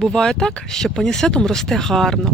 Буває так, що панісетум росте гарно,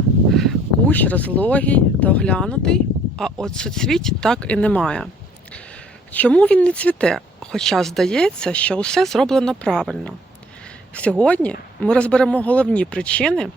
кущ розлогий, доглянутий, а от суцвіть так і немає. Чому він не цвіте? Хоча здається, що усе зроблено правильно. Сьогодні ми розберемо головні причини,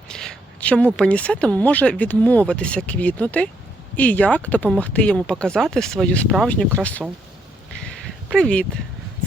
чому панісетум може відмовитися квітнути і як допомогти йому показати свою справжню красу. Привіт!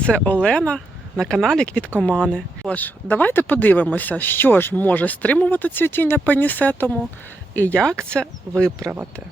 Це Олена на каналі Квіткомани. Тож, давайте подивимося, що ж може стримувати цвітіння панісетому і як це виправити.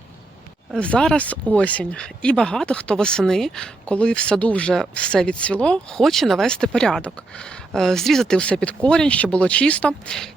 Зараз осінь, і багато хто восени, коли в саду вже все відцвіло, хоче навести порядок, Е, зрізати все під корінь, щоб було чисто.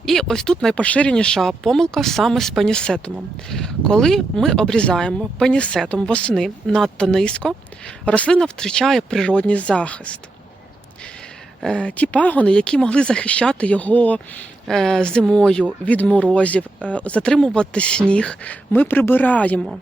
І ось тут найпоширеніша помилка саме з пенісетумом. Коли ми обрізаємо пенісетум восени надто низько, рослина втрачає природній захист. Е, Ті пагони, які могли захищати його е, зимою від морозів, е, затримувати сніг, ми прибираємо.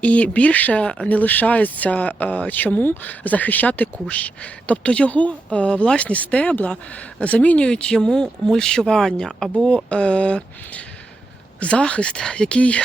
І більше не лишається чому захищати кущ. Тобто його власні стебла замінюють йому мульчування або захист, який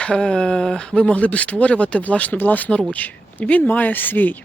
ви могли би створювати власноруч. Він має свій.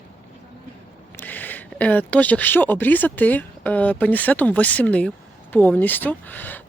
Е, Тож, якщо обрізати е, пенісетом восени повністю,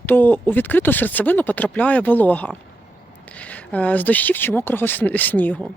то у відкриту серцевину потрапляє волога е, з дощів чи мокрого снігу.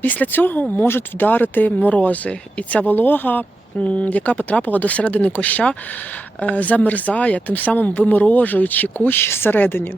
Після цього можуть вдарити морози, і ця волога, яка потрапила до середини коща, замерзає, тим самим виморожуючи кущ всередині.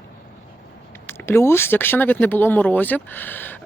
Плюс, якщо навіть не було морозів,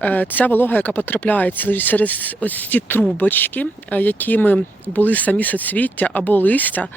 е, ця волога, яка потрапляє через ось ці трубочки, е, якими були самі соцвіття або листя,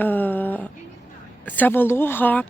е, ця волога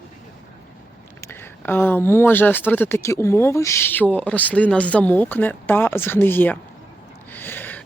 може створити такі умови, що рослина замокне та згниє.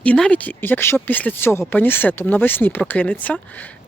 І навіть якщо після цього панісетом навесні прокинеться,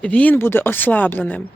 він буде ослабленим.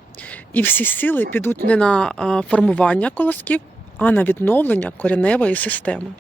І всі сили підуть не на формування колосків, а на відновлення кореневої системи.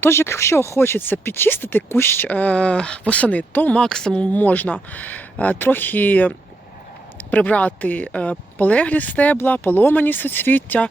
Тож, якщо хочеться підчистити кущ е, восени, то максимум можна е, трохи прибрати е, полеглі стебла, поломані суцвіття.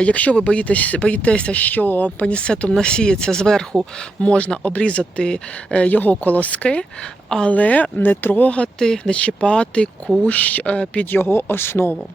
Якщо ви боїтесь, боїтеся, що панісетом насіється зверху, можна обрізати його колоски, але не трогати, не чіпати кущ під його основу.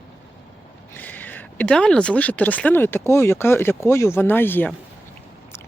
Ідеально залишити рослиною такою, якою вона є.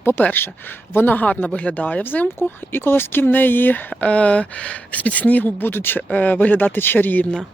По-перше, вона гарно виглядає взимку, і колоски в неї е, з-під снігу будуть е, виглядати чарівно.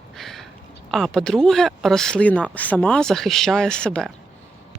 А по-друге, рослина сама захищає себе.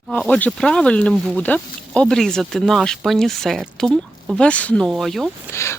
Отже, правильним буде обрізати наш панісетум весною,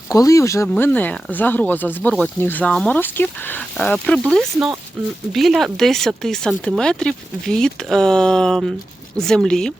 коли вже мине загроза зворотніх заморозків, е, приблизно біля 10 сантиметрів від е, землі.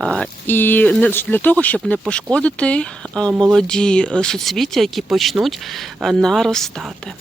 Е, І для того, щоб не пошкодити молоді суцвіття, які почнуть наростати.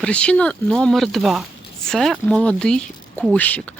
Причина номер два це молодий кущик.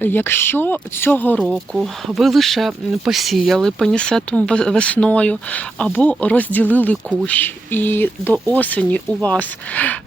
Якщо цього року ви лише посіяли панісетум ве- весною або розділили кущ, і до осені у вас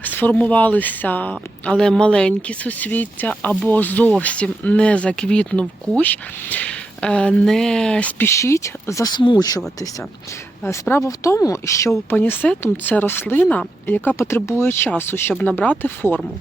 сформувалися але маленькі суцвіття, або зовсім не заквітнув кущ, е, не спішіть засмучуватися. Е, Справа в тому, що панісетум це рослина, яка потребує часу, щоб набрати форму.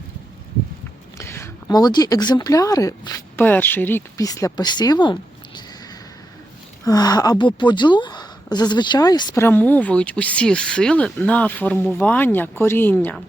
Молоді екземпляри в перший рік після посіву або поділу зазвичай спрямовують усі сили на формування коріння.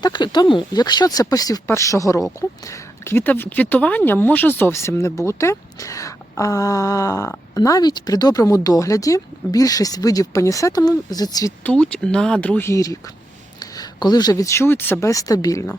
Так, тому, якщо це посів першого року, квітування може зовсім не бути. А, навіть при доброму догляді більшість видів панісетуму зацвітуть на другий рік, коли вже відчують себе стабільно.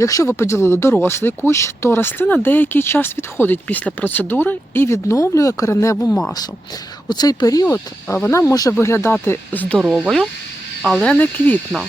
Якщо ви поділили дорослий кущ, то рослина деякий час відходить після процедури і відновлює кореневу масу. У цей період е, вона може виглядати здоровою, але не квітна,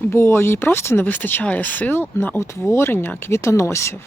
бо їй просто не вистачає сил на утворення квітоносів.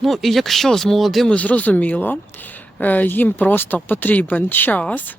Ну і якщо з молодими зрозуміло, е, їм просто потрібен час,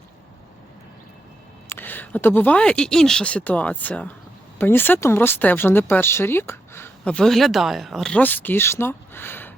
то буває і інша ситуація. Пенісетум росте вже не перший рік, виглядає розкішно,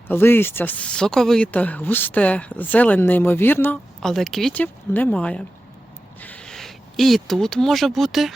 листя соковите, густе, зелень неймовірна, але квітів немає. І тут може бути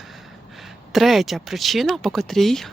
третя причина, по котрій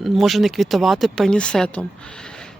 може не квітувати пенісетум.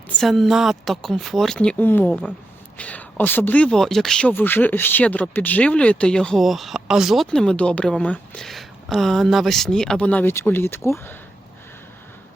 Це надто комфортні умови. Особливо, якщо ви щедро підживлюєте його азотними добривами навесні або навіть улітку.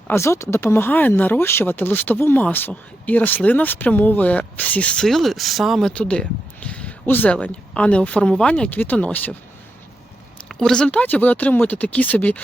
Азот допомагає нарощувати листову масу, і рослина спрямовує всі сили саме туди, у зелень, а не у формування квітоносів. У результаті ви отримуєте такий собі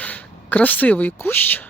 красивий кущ,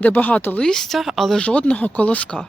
де багато листя, але жодного колоска.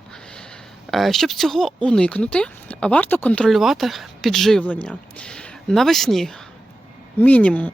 Е, Щоб цього уникнути, варто контролювати підживлення. Навесні мінімум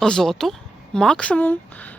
азоту, максимум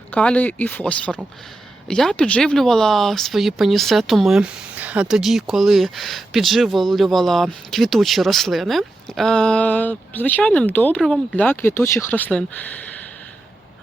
калію і фосфору. Я підживлювала свої пенісетуми е, тоді, коли підживлювала квітучі рослини е, звичайним добривом для квітучих рослин.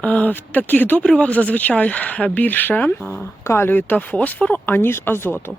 Е, В таких добривах зазвичай більше е, калію та фосфору, аніж азоту.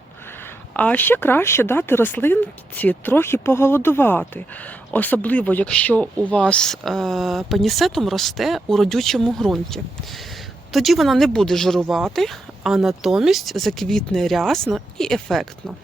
А ще краще дати рослинці трохи поголодувати, особливо якщо у вас е, пенісетум росте у родючому ґрунті. Тоді вона не буде жирувати, а натомість заквітне рясно і ефектно.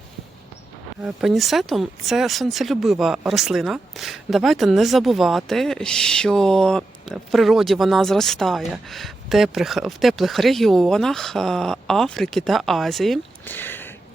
Е, Пенісетум це сонцелюбива рослина. Давайте не забувати, що в природі вона зростає в теплих, в теплих регіонах е, Африки та Азії.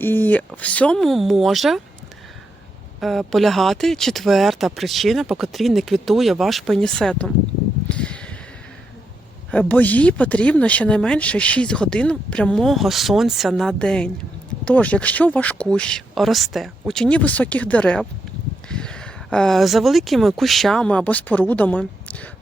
І в цьому може полягати четверта причина, по котрій не квітує ваш пенісетум. Е, Бо їй потрібно щонайменше 6 годин прямого сонця на день. Тож, якщо ваш кущ росте у тіні високих дерев, е, за великими кущами або спорудами,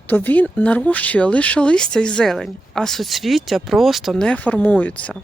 то він нарощує лише листя і зелень, а суцвіття просто не формуються.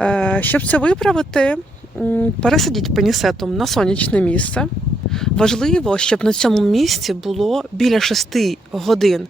Е, Щоб це виправити, пересадіть пенісетум на сонячне місце. Важливо, щоб на цьому місці було біля 6 годин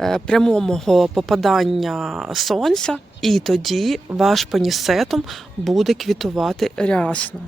е, прямого попадання сонця, і тоді ваш пенісетум буде квітувати рясно.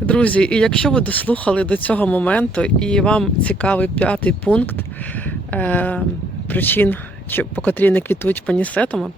Друзі, і якщо ви дослухали до цього моменту і вам цікавий п'ятий пункт е, причин, по котрій не квітують пенісетами,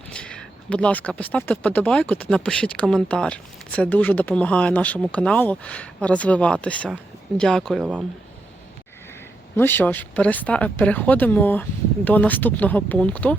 Будь ласка, поставте вподобайку та напишіть коментар. Це дуже допомагає нашому каналу розвиватися. Дякую вам. Ну що ж, переходимо до наступного пункту,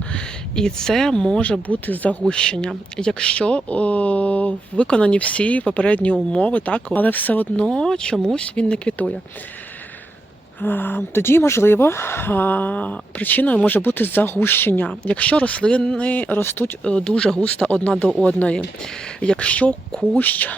і це може бути загущення. Якщо о, виконані всі попередні умови, так, але все одно чомусь він не квітує. Тоді, можливо, причиною може бути загущення, якщо рослини ростуть е, дуже густо одна до одної, якщо кущ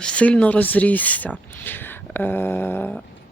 сильно розрісся, е,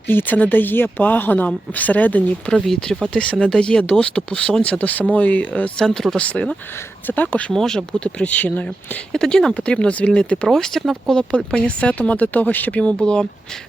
і це не дає пагонам всередині провітрюватися, не дає доступу сонця до самої е, центру рослини, це також може бути причиною. І тоді нам потрібно звільнити простір навколо пенісетума для того, щоб йому було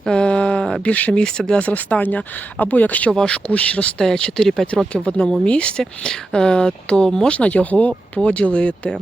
е, більше місця для зростання. Або якщо ваш кущ росте 4-5 років в одному місці, е, то можна його поділити.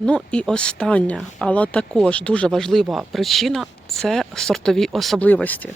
Ну і остання, але також дуже важлива причина це сортові особливості.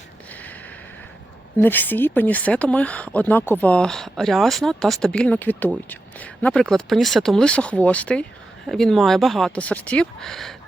Не всі пенісетуми однаково рясно та стабільно квітують. Наприклад, пенісетум лисохвостий, він має багато сортів.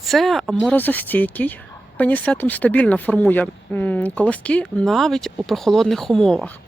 Це морозостійкий пенісетум стабільно формує колоски навіть у прохолодних умовах.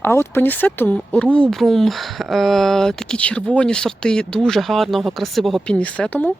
А от пенісетум рубрум, е, такі червоні сорти дуже гарного, красивого пенісетуму, е,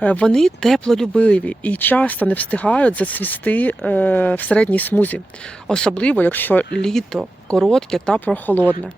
вони теплолюбиві і часто не встигають зацвісти е, в середній смузі, особливо якщо літо коротке та прохолодне.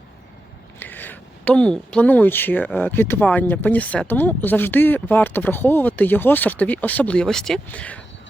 Тому, плануючи е, квітування пенісетуму, завжди варто враховувати його сортові особливості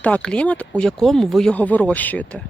та клімат, у якому ви його вирощуєте.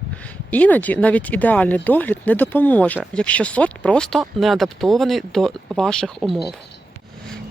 Іноді навіть ідеальний догляд не допоможе, якщо сорт просто не адаптований до ваших умов.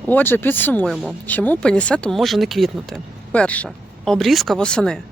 Отже, підсумуємо, чому пенісетум може не квітнути. Перше обрізка восени.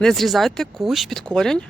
Не зрізайте кущ під корінь,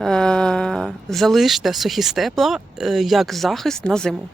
е- залиште сухі степла е, як захист на зиму.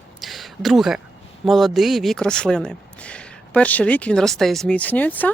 Друге молодий вік рослини. Перший рік він росте і зміцнюється.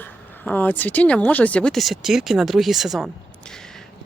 Цвітіння може з'явитися тільки на другий сезон.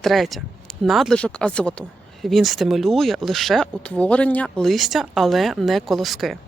Третє надлишок азоту. Він стимулює лише утворення листя, але не колоски.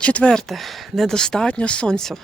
Четверте недостатньо сонцю.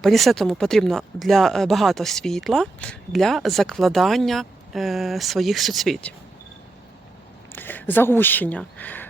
Панісетому потрібно для е, багато світла для закладання е, своїх суцвіть. Загущення.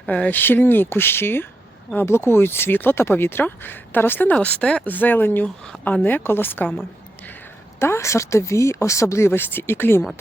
Е, Щільні кущі блокують світло та повітря, та рослина росте зеленню, а не колосками. Та сортові особливості і клімат.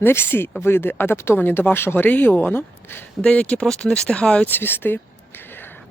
Не всі види адаптовані до вашого регіону, деякі просто не встигають цвісти.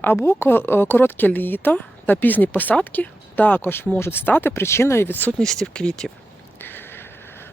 Або е, коротке літо та пізні посадки також можуть стати причиною відсутності квітів.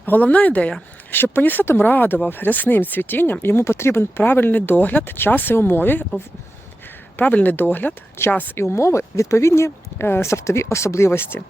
Головна ідея, щоб панісетом радував рясним цвітінням, йому потрібен правильний догляд, час і умови, правильний догляд, час і умови, відповідні е, сортові особливості.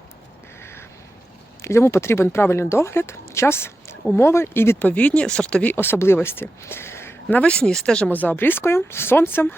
Йому потрібен правильний догляд, час, умови і відповідні сортові особливості. Навесні стежимо за обрізкою, сонцем,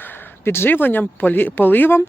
підживленням, поливом.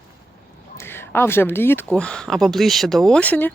А вже влітку або ближче до осені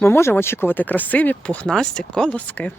ми можемо очікувати красиві пухнасті колоски.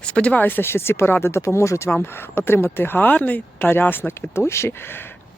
Сподіваюся, що ці поради допоможуть вам отримати гарний та рясно квітущий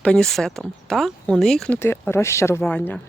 пенісетом та уникнути розчарування.